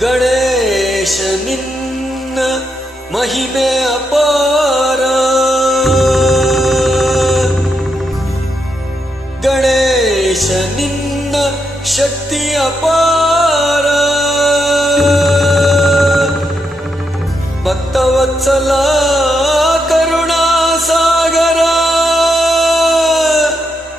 ಗಣೇಶ ನಿನ್ನ ಮಹಿಮೆ ಅಪಾರ. ಗಣೇಶ ನಿನ್ನ ಶಕ್ತಿ ಅಪಾರ. ಭಕ್ತವತ್ಸಲ ಕರುಣಾ ಸಾಗರ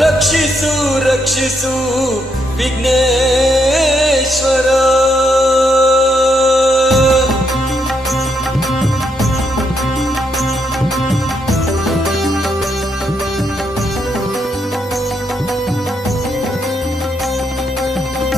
ರಕ್ಷಿಸು ರಕ್ಷಿಸು. ವಿಘ್ನೇಶ್ವರ.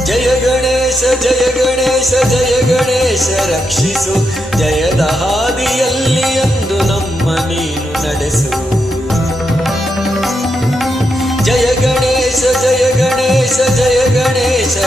ಜಯ ಗಣೇಶ ಜಯ ಗಣೇಶ ಜಯ ಗಣೇಶ ರಕ್ಷಿಸು ಜಯದ ಹಾದಿಯಲ್ಲಿ.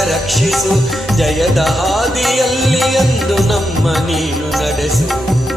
ರಕ್ಷಿಸು ಜಯದ ಹಾದಿಯಲ್ಲಿ ಎಂದು ನಮ್ಮ ನೀನು ನಡೆಸು.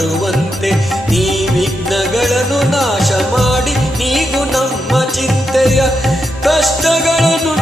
ಮಾಡುವಂತೆ ನೀ ವಿಘ್ನಗಳನ್ನು ನಾಶ ಮಾಡಿ ನೀವು ನಮ್ಮ ಚಿಂತೆಯ ಕಷ್ಟಗಳನ್ನು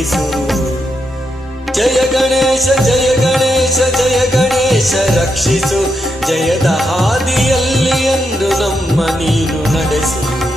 ಕರುಣಿಸು ಜಯ ಗಣೇಶ ಜಯ ಗಣೇಶ ಜಯ ಗಣೇಶ ರಕ್ಷಿಸು. ಜಯದ ಹಾದಿಯಲ್ಲಿ ಎಂದು ನಮ್ಮ ನೀನು ನಡೆಸು.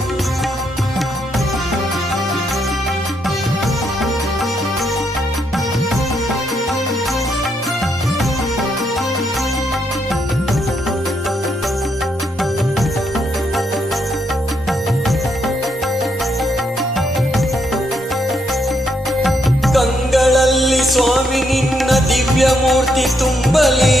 ಸ್ವಾಮಿ, ನಿನ್ನ ದಿವ್ಯ ಮೂರ್ತಿ ತುಂಬಲಿ.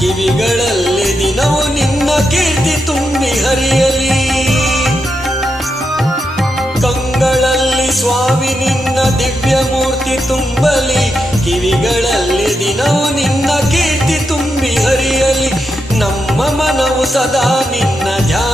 ಕಿವಿಗಳಲ್ಲಿ ದಿನವೂ ನಿನ್ನ ಕೀರ್ತಿ ತುಂಬಿ ಹರಿಯಲಿ. ಕಂಗಳಲ್ಲಿ ಸ್ವಾಮಿ, ನಿನ್ನ ದಿವ್ಯ ಮೂರ್ತಿ ತುಂಬಲಿ. ಕಿವಿಗಳಲ್ಲಿ ದಿನವು ನಿನ್ನ ಕೀರ್ತಿ ತುಂಬಿ ಹರಿಯಲಿ. ನಮ್ಮ ಮನವು ಸದಾ ನಿನ್ನ ಧ್ಯಾನದಲ್ಲಿ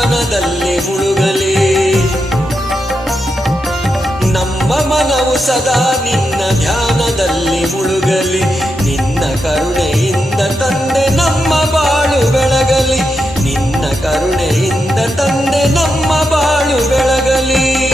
ಮನವು ಸದಾ ನಿನ್ನ ಧ್ಯಾನದಲ್ಲಿ ಮುಳುಗಲಿ. ನಿನ್ನ ಕರುಣೆಯಿಂದ ತಂದೆ ನಮ್ಮ ಬಾಳು ಬೆಳಗಲಿ. ನಿನ್ನ ಕರುಣೆಯಿಂದ ತಂದೆ ನಮ್ಮ ಬಾಳು ಬೆಳಗಲಿ.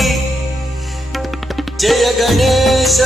ಜಯ ಗಣೇಶ.